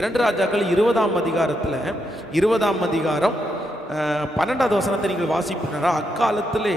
இரண்டு ராஜாக்கள் இருபதாம் அதிகாரத்தில் இருபதாம் அதிகாரம் பன்னெண்டாவது வசனத்தை நீங்கள் வாசிப்பினாரா அக்காலத்திலே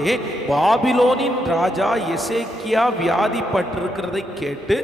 பாபிலோனின் ராஜா எசேக்கியா வியாதிப்பட்டிருக்கிறதை கேட்டு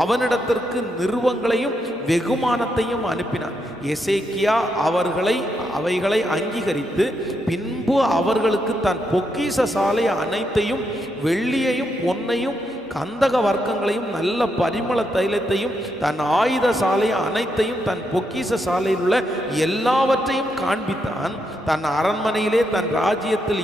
அவனிடத்திற்கு நிறுவங்களையும் வெகுமானத்தையும் அனுப்பினான். எசேக்கியா அவர்களை அவைகளை அங்கீகரித்து பின்பு அவர்களுக்கு தன் பொக்கிச சாலை அனைத்தையும் வெள்ளியையும் பொன்னையும் கந்தக வர்க்கங்களையும் நல்ல பரிமள தைலத்தையும் தன் ஆயுத சாலை அனைத்தையும் தன் பொக்கீச சாலையில் உள்ள எல்லாவற்றையும் காண்பித்தான். தன் அரண்மனையிலே தன் ராஜ்யத்தில்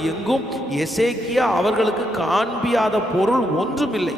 எங்கும் எசேக்கியா அவர்களுக்கு காண்பியாத பொருள் ஒன்றுமில்லை.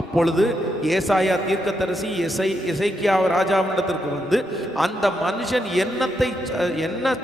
அப்பொழுது ஏசாயா தீர்க்கத்தரசி எசை எசைக்கியா ராஜாவிடத்திற்கு வந்து அந்த மனுஷன் என்னத்தை என்ன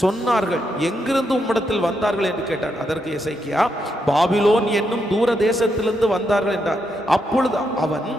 சொன்னார்கள். எங்கிருந்து உம்மிடத்தில் வந்தார்கள் என்று கேட்டான். அதற்கு இசைக்கியா பாபிலோன் என்னும் தூர தேசத்திலிருந்து வந்தார்கள் என்றார். அப்பொழுது அவன்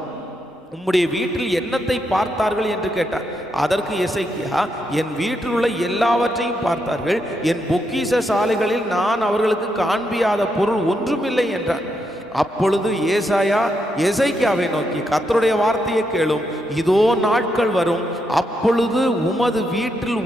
உம்முடைய வீட்டில் என்னத்தை பார்த்தார்கள் என்று கேட்டார் அதற்கு இசைக்கியா என் வீட்டில் உள்ள எல்லாவற்றையும் பார்த்தார்கள். என் பொக்கீச சாலைகளில் நான் அவர்களுக்கு காண்பியாத பொருள் ஒன்றுமில்லை என்றான். அப்பொழுது ஏசாயா எசைக்கியாவை நோக்கி கத்தருடைய வார்த்தையை கேளும். இதோ நாட்கள் வரும். அப்பொழுது உமது வீட்டில்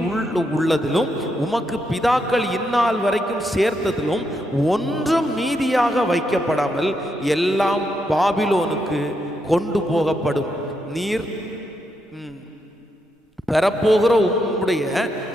உள்ளதிலும் உமக்கு பிதாக்கள் இந்நாள் வரைக்கும் சேர்த்ததிலும் ஒன்றும் மீதியாக வைக்கப்படாமல் எல்லாம் பாபிலோனுக்கு கொண்டு போகப்படும். நீர் பெறப்போகிற உம்முடைய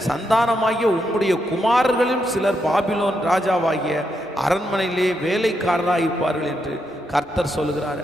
சந்தானமாகிய உம்முடைய குமாரர்களும் சிலர் பாபிலோன் ராஜாவாகிய அரண்மனையிலே வேலைக்காரராக இருப்பார்கள் என்று கர்த்தர் சொல்கிறார்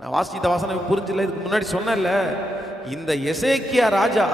நான் வாசித்த வாசனை புரிஞ்சில்ல இதுக்கு முன்னாடி சொன்னேன்ல. இந்த எசேக்கியா ராஜா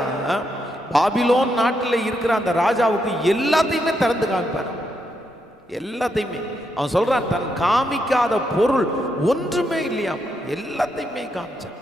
பாபிலோன் நாட்டில் இருக்கிற அந்த ராஜாவுக்கு எல்லாத்தையுமே திறந்து காமிப்பார் எல்லாத்தையுமே. அவன் சொல்றான் தன் காமிக்காத பொருள் ஒன்றுமே இல்லையாம். எல்லாத்தையுமே காமிச்சான்.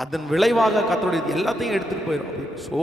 அதன் விளைவாக கத்தருடைய எல்லாத்தையும் எடுத்துகிட்டு போயிடும் ஸோ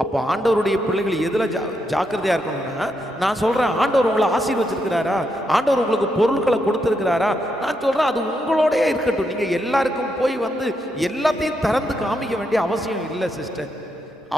அப்போ ஆண்டவருடைய பிள்ளைகள் எதில் ஜா ஜாக்கிரதையாக இருக்கணும்னா நான் சொல்கிறேன் ஆண்டவர் உங்களை ஆசீர்வச்சிருக்கிறாரா? ஆண்டவர் உங்களுக்கு பொருட்களை கொடுத்துருக்கிறாரா? நான் சொல்கிறேன் அது உங்களோடயே இருக்கட்டும். நீங்கள் எல்லாருக்கும் போய் வந்து எல்லாத்தையும் திறந்து காமிக்க வேண்டிய அவசியம் இல்லை சிஸ்டர்.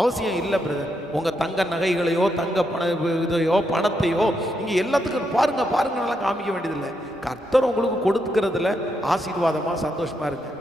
அவசியம் இல்லை பிரதர். உங்கள் தங்க நகைகளையோ தங்க பண இதையோ பணத்தையோ இங்கே எல்லாத்துக்கும் பாருங்கள் பாருங்கலாம் காமிக்க வேண்டியதில்லை. கர்த்தர் உங்களுக்கு கொடுத்துக்கிறதுல ஆசீர்வாதமாக சந்தோஷமாக இருக்குது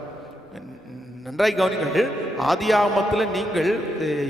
நன்றாய் கவனிங்கள் ஆதியாமத்தில் நீங்கள்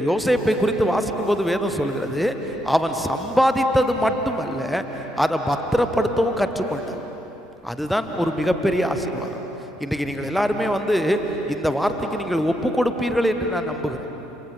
யோசேப்பை குறித்து வாசிக்கும் போது வேதம் சொல்கிறது அவன் சம்பாதித்தது மட்டுமல்ல அதை பத்திரப்படுத்தவும் கற்றுக்கொண்டான். அதுதான் ஒரு மிகப்பெரிய ஆசீர்வாதம். இன்றைக்கு நீங்கள் எல்லாருமே வந்து இந்த வார்த்தைக்கு நீங்கள் ஒப்பு கொடுப்பீர்கள் என்று நான் நம்புகிறேன்.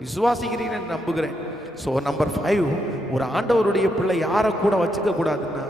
விசுவாசிக்கிறீர்கள் என்று நம்புகிறேன். ஸோ நம்பர் ஃபைவ் ஒரு ஆண்டவருடைய பிள்ளை யாரை கூட வச்சுக்க கூடாதுன்னா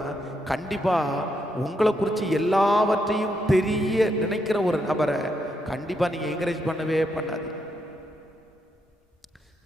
கண்டிப்பாக உங்களை குறித்து எல்லாவற்றையும் தெரிய நினைக்கிற ஒரு நபரை கண்டிப்பாக நீங்கள் என்கரேஜ் பண்ணவே பண்ணாது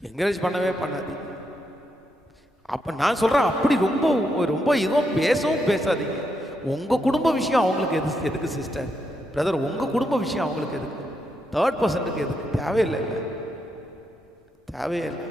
என்கரேஜ் பண்ணவே பண்ணாது அப்போ நான் சொல்கிறேன் அப்படி ரொம்ப ரொம்ப இதுவும் பேசவும் பேசாதீங்க. உங்கள் குடும்ப விஷயம் அவங்களுக்கு எது எதுக்கு சிஸ்டர் பிரதர் உங்கள் குடும்ப விஷயம் அவங்களுக்கு எதுக்கு? தேர்ட் பர்சன்ட்டுக்கு எதுக்கு? தேவையில்லை இல்லை. தேவையே இல்லை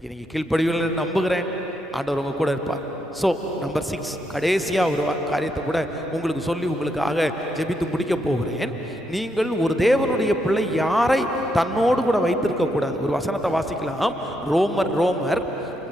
நீங்கள் கீழ்ப்படிவில் நம்புகிறேன். ஆண்டவர் உங்கள் கூட இருப்பார். ஸோ நம்பர் சிக்ஸ் கடைசியாக ஒரு வா- காரியத்தை கூட உங்களுக்கு சொல்லி உங்களுக்காக ஜெபித்து முடிக்க போகிறேன். நீங்கள் ஒரு தேவனுடைய பிள்ளை யாரை தன்னோடு கூட வைத்திருக்க கூடாது? ஒரு வசனத்தை வாசிக்கலாம். ரோமர் ரோமர்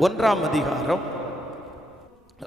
ஒன்றாம் அதிகாரம்.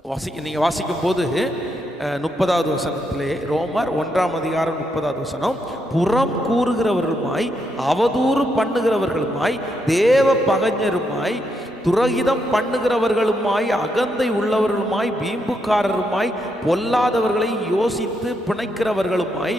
வாசி நீங்கள் வாசிக்கும் போது முப்பதாவது வசனத்திலே ரோமர் ஒன்றாம் அதிகாரம் முப்பதாவது வசனம் புறம் கூறுகிறவர்களுமாய் அவதூறு பண்ணுகிறவர்களுமாய் தேவ பகஞ்சருமாய் துரகிதம் பண்ணுகிறவர்களுமாய் அகந்தை உள்ளவர்களுமாய் வீம்புக்காரருமாய் பொல்லாதவர்களை யோசித்து பிணைக்கிறவர்களுமாய்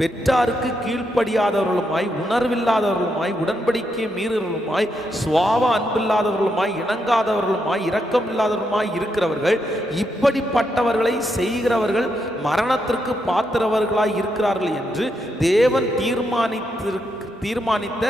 பெற்றாருக்கு கீழ்ப்படியாதவர்களுமாய் உணர்வில்லாதவர்களுமாய் உடன்படிக்கை மீறுகளுமாய் சுவாவ அன்பில்லாதவர்களுமாய் இணங்காதவர்களுமாய் இரக்கமில்லாதவர்களுமாய் இருக்கிறவர்கள் இப்படிப்பட்டவர்களை செய்கிறவர்கள் மரணத்திற்கு பாத்திரவர்களாய் இருக்கிறார்கள் என்று தேவன் தீர்மானித்திருக்க தீர்மானித்த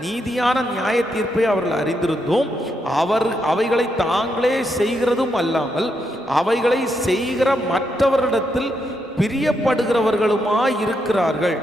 நீதியான நியாய தீர்ப்பை அவர்கள் அறிந்திருந்தோம். அவர் அவைகளை தாங்களே செய்கிறதும் அல்லாமல் அவைகளை செய்கிற மற்றவரிடத்தில் பிரியப்படுகிறவர்களுமாய் இருக்கிறார்கள்.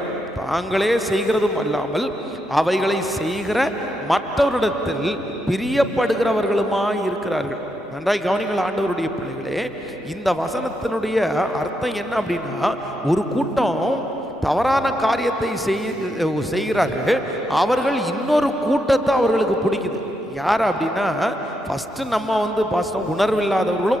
தாங்களே செய்கிறதும் அல்லாமல் அவைகளை செய்கிற மற்றவரிடத்தில் பிரியப்படுகிறவர்களுமாய் இருக்கிறார்கள். நன்றாய் கவனிங்கள் ஆண்டவருடைய பிள்ளைகளே இந்த வசனத்தினுடைய அர்த்தம் என்ன அப்படின்னா ஒரு கூட்டம் தவறான காரியத்தை செய்- செய்கிறார்கள். அவர்கள் இன்னொரு கூட்டத்தை அவர்களுக்கு பிடிக்குது. யார் அப்படின்னா ஃபஸ்ட்டு நம்ம வந்து பாஸ்டம் உணர்வில்லாதவர்களும்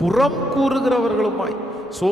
புறம் கூறுகிறவர்களுமாய். ஸோ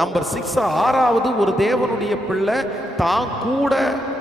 நம்பர் சிக்ஸ் ஆறாவது ஒரு தேவனுடைய பிள்ளை தான் கூட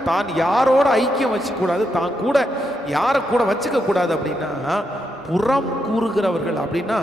தான் யாரோட ஐக்கியம் வச்சுக்கூடாது தான் கூட யாரை கூட வச்சுக்க கூடாது அப்படின்னா புறம் கூறுகிறவர்கள் அப்படின்னா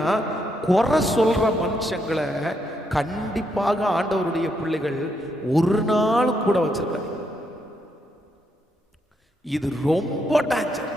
குறை சொல்ற மனுஷங்களை கண்டிப்பாக ஆண்டவருடைய பிள்ளைகள் ஒரு நாள் கூட வச்சிருக்காங்க. இது ரொம்ப டேஞ்சர்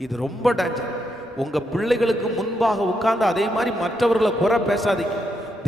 இது ரொம்ப டேஞ்சர் உங்க பிள்ளைகளுக்கு முன்பாக உட்கார்ந்து அதே மாதிரி மற்றவர்களை குறை பேசாதீங்க.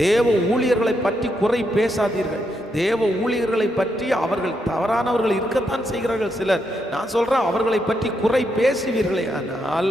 தேவ ஊழியர்களை பற்றி குறை பேசாதீர்கள். தேவ ஊழியர்களை பற்றி அவர்கள் தவறானவர்கள் இருக்கத்தான் செய்கிறார்கள் சிலர். நான் சொல்கிறேன் அவர்களை பற்றி குறை பேசுவீர்களே ஆனால்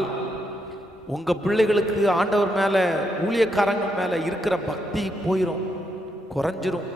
உங்கள் பிள்ளைகளுக்கு ஆண்டவர் மேலே ஊழியக்காரங்க மேலே இருக்கிற பக்தி போயிடும் குறைஞ்சிரும்.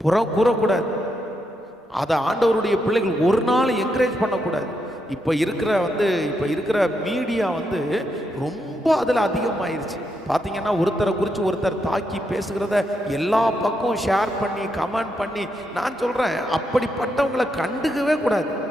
புறம் கூறக்கூடாது. அதை ஆண்டவருடைய பிள்ளைகள் ஒரு நாள் என்கரேஜ் பண்ணக்கூடாது. இப்போ இருக்கிற வந்து இப்போ இருக்கிற மீடியா வந்து ரொம்ப அதில் அதிகமாயிருச்சு. பார்த்தீங்கன்னா ஒருத்தரை குறித்து ஒருத்தர் தாக்கி பேசுகிறத எல்லா பக்கம் ஷேர் பண்ணி கமெண்ட் பண்ணி நான் சொல்கிறேன் அப்படிப்பட்டவங்களை கண்டுக்கவே கூடாது.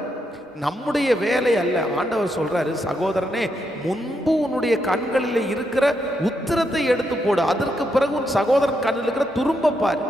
நம்முடைய வேலை அல்ல. ஆண்டவர் சொல்கிறாரு சகோதரனே முன்பு உன்னுடைய கண்களில் இருக்கிற உத்திரத்தை எடுத்து போடு அதற்கு பிறகு உன் சகோதரன் கண்ணில் இருக்கிற துரும்ப பாரு.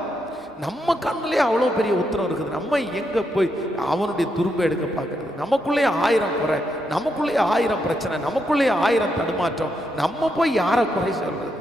நம்ம கண்ணிலே அவ்வளோ பெரிய உத்தரம் இருக்குது. நம்ம எங்கே போய் அவனுடைய துரும்ப எடுக்க பார்க்கறது? நமக்குள்ளே ஆயிரம் குறை நமக்குள்ளே ஆயிரம் பிரச்சனை நமக்குள்ளே ஆயிரம் தடுமாற்றம். நம்ம போய் யாரை குறை சொல்றது?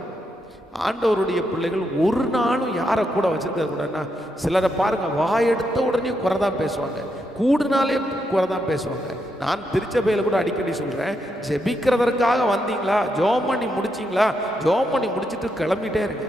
ஆண்டவருடைய பிள்ளைகள் ஒரு நாளும் யாரை கூட வச்சுருக்க கூடாதுன்னா சிலரை பாருங்கள் வாயெடுத்த உடனே குறை தான் பேசுவாங்க. கூடுனாலே குறை தான் பேசுவாங்க. நான் திருச்சபையில் கூட அடிக்கடி சொல்கிறேன் ஜெபிக்கிறதற்காக வந்தீங்களா? ஜோம் பண்ணி முடிச்சிங்களா? ஜோம் பண்ணி முடிச்சிட்டு கிளம்பிட்டே இருங்க.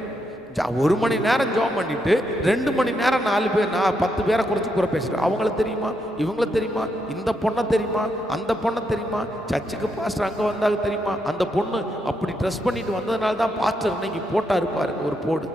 ஒரு மணி நேரம் ஜோம் பண்ணிட்டு ரெண்டு மணி நேரம் நாலு பேர் நான் பத்து பேரை குறைச்சி குறை பேசுகிறேன் அவங்கள தெரியுமா? இவங்கள தெரியுமா? இந்த பொண்ணை தெரியுமா? அந்த பொண்ணை தெரியுமா? சர்ச்சுக்கு பாஸ்டர் அங்கே வந்தாலும் தெரியுமா? அந்த பொண்ணு அப்படி ட்ரெஸ் பண்ணிட்டு வந்ததுனால தான் பாஸ்டர் இன்னைக்கு போட்டா இருப்பார் ஒரு போடு.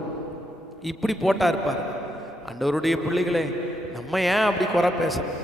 இப்படி போட்டா இருப்பார். அண்டவருடைய பிள்ளைகளே நம்ம ஏன் அப்படி குறை பேசணும்?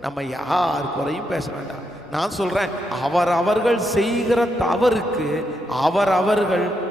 நம்ம யார் குறையும் பேச வேண்டாம். நான் சொல்கிறேன் அவர் அவர்கள் செய்கிற தவறுக்கு அவர் அவர்கள்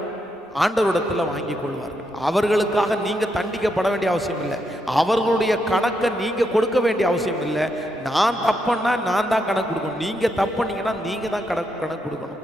ஆண்டவரிடத்தில் வாங்கி கொள்வார்கள் அவர்களுக்காக நீங்கள் தண்டிக்கப்பட வேண்டிய அவசியம் இல்லை. அவர்களுடைய கணக்கை நீங்கள் கொடுக்க வேண்டிய அவசியம் இல்லை. நான் தப்புன்னா நான் தான் கணக்கு கொடுக்கணும். நீங்கள் தப்புனீங்கன்னா நீங்கள் தான் கணக்கு கணக்கு கொடுக்கணும்.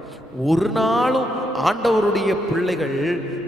ஒரு நாளும் ஆண்டவருடைய பிள்ளைகள்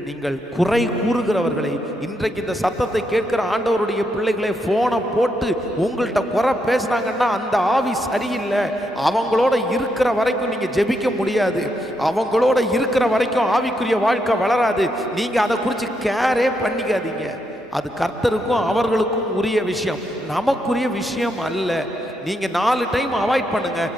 நீங்கள் குறை கூறுகிறவர்களை இன்றைக்கு இந்த சத்தத்தை கேட்கிற ஆண்டவருடைய பிள்ளைகளை போனை போட்டு உங்கள்கிட்ட குறை பேசுனாங்கன்னா அந்த ஆவி சரியில்லை. அவங்களோட இருக்கிற வரைக்கும் நீங்கள் ஜெபிக்க முடியாது. அவங்களோட இருக்கிற வரைக்கும் ஆவிக்குரிய வாழ்க்கை வளராது. நீங்கள் அதை குறித்து கேரே பண்ணிக்காதீங்க. அது கர்த்தருக்கும் அவர்களுக்கும் உரிய விஷயம். நமக்குரிய விஷயம் அல்ல. நீங்கள் நாலு டைம் அவாய்ட் பண்ணுங்கள்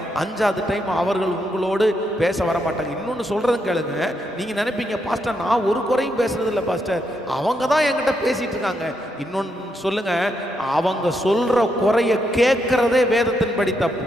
அஞ்சாவது டைம் அவர்கள் உங்களோடு பேச வர மாட்டாங்க இன்னொன்று சொல்றது கேளுங்க. நீங்கள் நினைப்பீங்க பாஸ்டர் நான் ஒரு குறையும் பேசுறது இல்லை பாஸ்டர். அவங்க தான் என்கிட்ட பேசிகிட்டு இருக்காங்க. இன்னொன்று சொல்லுங்கள் அவங்க சொல்கிற குறையை கேட்குறதே வேதத்தின்படி தப்பு.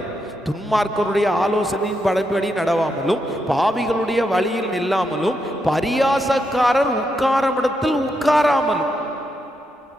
துன்மார்க்கருடைய ஆலோசனையின் படைப்படி நடவாமலும் பாவிகளுடைய வழியில் நில்லாமலும் பரியாசக்காரர் உட்காரமிடத்தில் உட்காராமலும்.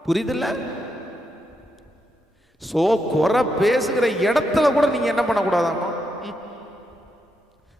புரியுதில்ல? சோ குறை பேசுகிற இடத்துல கூட நீங்க என்ன பண்ணக்கூடாதாமா ம்.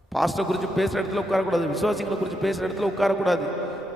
பாஸ்டர் குறித்து பேசுகிற இடத்துல உட்காரக்கூடாது விசுவாசிகளை குறித்து பேசுகிற இடத்துல உட்காரக்கூடாது.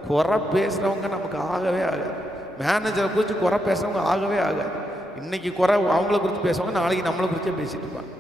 குறை பேசுகிறவங்க நமக்கு ஆகவே ஆகாது. மேனேஜரை குறித்து குறை பேசுகிறவங்க ஆகவே ஆகாது. இன்றைக்கி குறை அவங்கள குறித்து பேசுவாங்க நாளைக்கு நம்மளை குறித்தே பேசிட்டு இருப்பாங்க.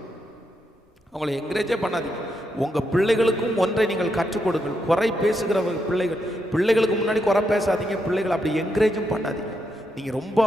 அவங்கள என்கரேஜே பண்ணாதீங்க. உங்கள் பிள்ளைகளுக்கும் ஒன்றை நீங்கள் கற்றுக் கொடுங்கள். குறை பேசுகிறவங்க பிள்ளைகள் பிள்ளைகளுக்கு முன்னாடி குறை பேசாதீங்க பிள்ளைகள் அப்படி என்கரேஜும் பண்ணாதீங்க. நீங்கள் ரொம்ப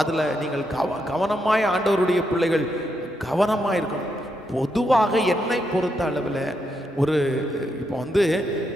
அதில் நீங்கள் கவ கவனமாய் ஆண்டவருடைய பிள்ளைகள் கவனமாக இருக்கணும். பொதுவாக என்னை பொறுத்த அளவில் ஒரு இப்போ வந்து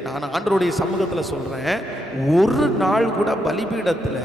நான் ஆண்டவருடைய சமூகத்தில் சொல்கிறேன் ஒரு நாள் கூட பலிபீடத்தில்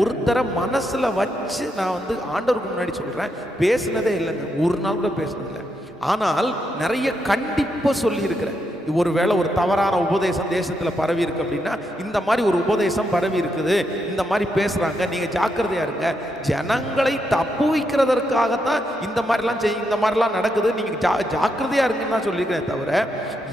ஒருத்தரை மனசில் வச்சு நான் வந்து ஆண்டவருக்கு முன்னாடி சொல்கிறேன் பேசினதே இல்லைங்க. ஒரு நாள் கூட பேசினதில்லை. ஆனால் நிறைய கண்டிப்பாக சொல்லியிருக்கிறேன். ஒருவேளை ஒரு தவறான உபதேசம் தேசத்தில் பரவி இருக்கு அப்படின்னா இந்த மாதிரி ஒரு உபதேசம் பரவி இருக்குது இந்த மாதிரி பேசுகிறாங்க நீங்கள் ஜாக்கிரதையாக இருங்க. ஜனங்களை தப்பு வைக்கிறதற்காகத்தான் இந்த மாதிரிலாம் செய் இந்த மாதிரிலாம் நடக்குது நீங்கள் ஜா ஜாக்கிரதையாக இருங்கன்னு தான் சொல்லியிருக்கிறேன் தவிர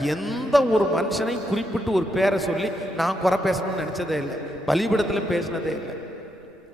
எந்த ஒரு மனுஷனையும் குறிப்பிட்டு ஒரு பேரை சொல்லி நான் குறை பேசணும்னு நினச்சதே இல்லை. பலிபிடத்தில் பேசினதே இல்லை.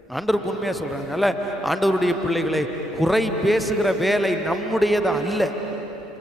ஆண்டவருக்கு உண்மையாக சொல்கிறாங்க ஆண்டவருடைய பிள்ளைகளை குறை பேசுகிற வேலை நம்முடையது அல்ல.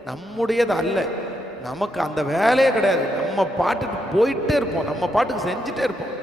நம்முடையது அல்ல. நமக்கு அந்த வேலையே கிடையாது. நம்ம பாட்டுக்கு போயிட்டே இருப்போம். நம்ம பாட்டுக்கு செஞ்சுட்டே இருப்போம்.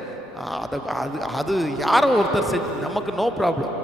அதை அது அது யாரோ ஒருத்தர் செஞ்சு நமக்கு நோ ப்ராப்ளம்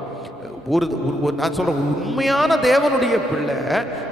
ஒரு ஒரு- நான் சொல்கிறேன் ஒரு உண்மையான தேவனுடைய பிள்ளை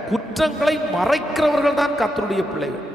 குற்றங்களை மறைக்கிறவர்கள் தான் கத்தனுடைய பிள்ளைகள்.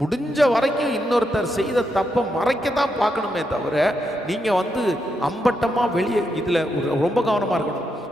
முடிஞ்ச வரைக்கும் இன்னொருத்தர் செய்த தப்பை மறைக்க தான் பார்க்கணுமே தவிர நீங்கள் வந்து அம்பட்டமாக வெளியே இதில் ரொம்ப கவனமாக இருக்கணும்.